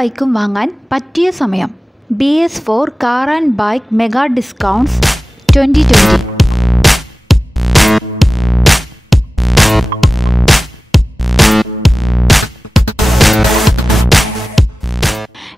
ബൈക്കും വാങ്ങാൻ പറ്റിയ സമയം. B S four car and bike mega discounts twenty twenty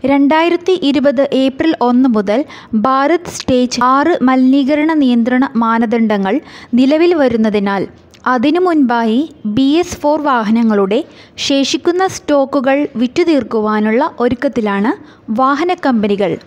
രണ്ടായിരത്തി ഇരുപത് ഏപ്രിൽ ഒന്ന് മുതൽ ഭാരത് സ്റ്റേജ് ആറ് മലിനീകരണ നിയന്ത്രണ മാനദണ്ഡങ്ങൾ നിലവിൽ വരുന്നതിനാൽ അതിനു മുൻപായി ബി എസ് ഫോർ വാഹനങ്ങളുടെ ശേഷിക്കുന്ന സ്റ്റോക്കുകൾ വിറ്റുതീർക്കുവാനുള്ള ഒരുക്കത്തിലാണ് വാഹന കമ്പനികൾ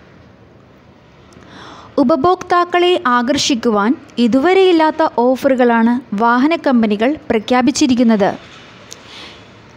ഉപഭോക്താക്കളെ ആകർഷിക്കുവാൻ ഇതുവരെയില്ലാത്ത ഓഫറുകളാണ് വാഹന കമ്പനികൾ പ്രഖ്യാപിച്ചിരിക്കുന്നത്.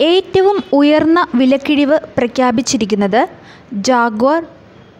ഏറ്റവും ഉയർന്ന വിലക്കിഴിവ് പ്രഖ്യാപിച്ചിരിക്കുന്നത് ജാഗ്വർ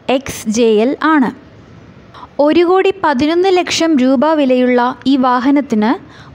എക്സ് ജെ എൽ ആണ്. ഒരു കോടി പതിനൊന്ന് ലക്ഷം രൂപ വിലയുള്ള ഈ വാഹനത്തിന്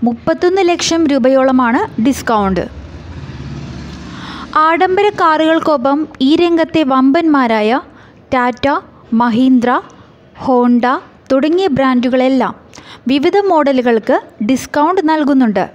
മുപ്പത്തൊന്ന് ലക്ഷം രൂപയോളമാണ് ഡിസ്കൗണ്ട്. ആഡംബര കാറുകൾക്കൊപ്പം ഈ രംഗത്തെ വമ്പന്മാരായ ടാറ്റ മഹീന്ദ്ര ഹോണ്ട തുടങ്ങിയ ബ്രാൻഡുകളെല്ലാം വിവിധ മോഡലുകൾക്ക് ഡിസ്കൗണ്ട് നൽകുന്നുണ്ട്.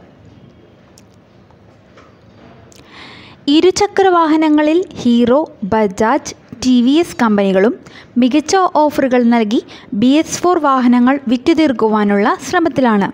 ഇരുചക്ര വാഹനങ്ങളിൽ Hero Bajaj T V S കമ്പനികളും മികച്ച ഓഫറുകൾ നൽകി ബി എസ് ഫോർ വാഹനങ്ങൾ വിറ്റുതീർക്കുവാനുള്ള ശ്രമത്തിലാണ്.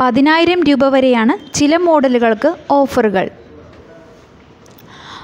പതിനായിരം രൂപ വരെയാണ് ചില മോഡലുകൾക്ക് ഓഫറുകൾ.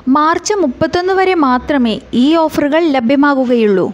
മാർച്ച് മുപ്പത്തൊന്ന് വരെ മാത്രമേ ഈ ഓഫറുകൾ ലഭ്യമാകുകയുള്ളൂ.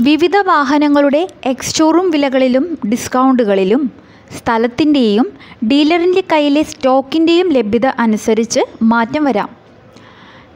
വിവിധ വാഹനങ്ങളുടെ എക്സ്റ്റോറൂം വിലകളിലും ഡിസ്കൗണ്ടുകളിലും സ്ഥലത്തിന്റെയും ഡീലറിന്റെ കയ്യിലെ സ്റ്റോക്കിന്റെയും ലഭ്യത അനുസരിച്ച് മാറ്റം വരാം.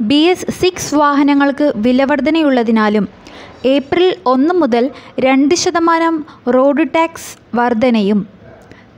ബി എസ് സിക്സ് വാഹനങ്ങൾക്ക് വിലവർധനയുള്ളതിനാലും ഏപ്രിൽ ഒന്ന് മുതൽ രണ്ട് ശതമാനം റോഡ് ടാക്സ് വർധനയും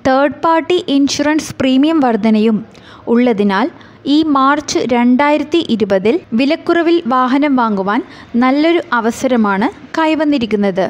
തേർഡ് പാർട്ടി ഇൻഷുറൻസ് പ്രീമിയം വർധനയും ഉള്ളതിനാൽ ഈ മാർച്ച് രണ്ടായിരത്തി ഇരുപതിൽ വിലക്കുറവിൽ വാഹനം വാങ്ങുവാൻ നല്ലൊരു അവസരമാണ് കൈവന്നിരിക്കുന്നത്.